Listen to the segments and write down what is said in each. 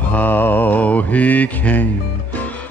how he came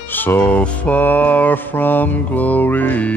so far from glory.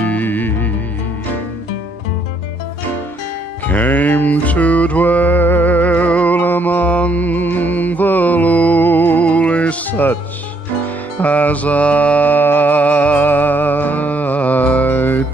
Came to dwell among the lowly such as I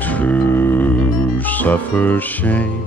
to suffer shame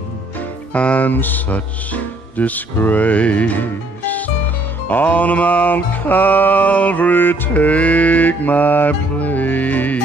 and such disgrace. On Mount Calvary, take my place.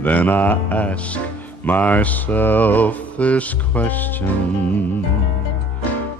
Then I ask myself this question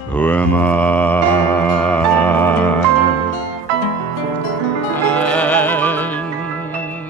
Who am I?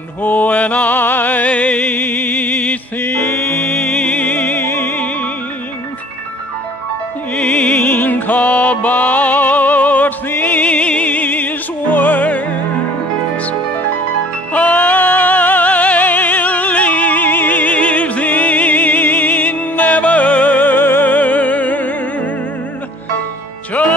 And when I think about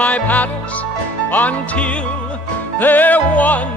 my battles until they're won.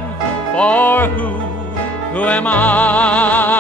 For who, who am I?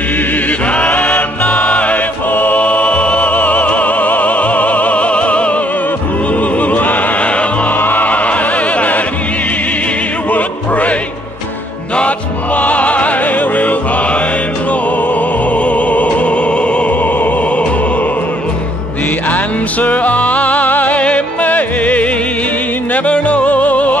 Answer I may never know.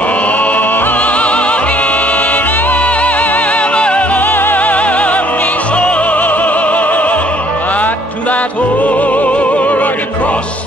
That old rugged cross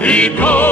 he'd go.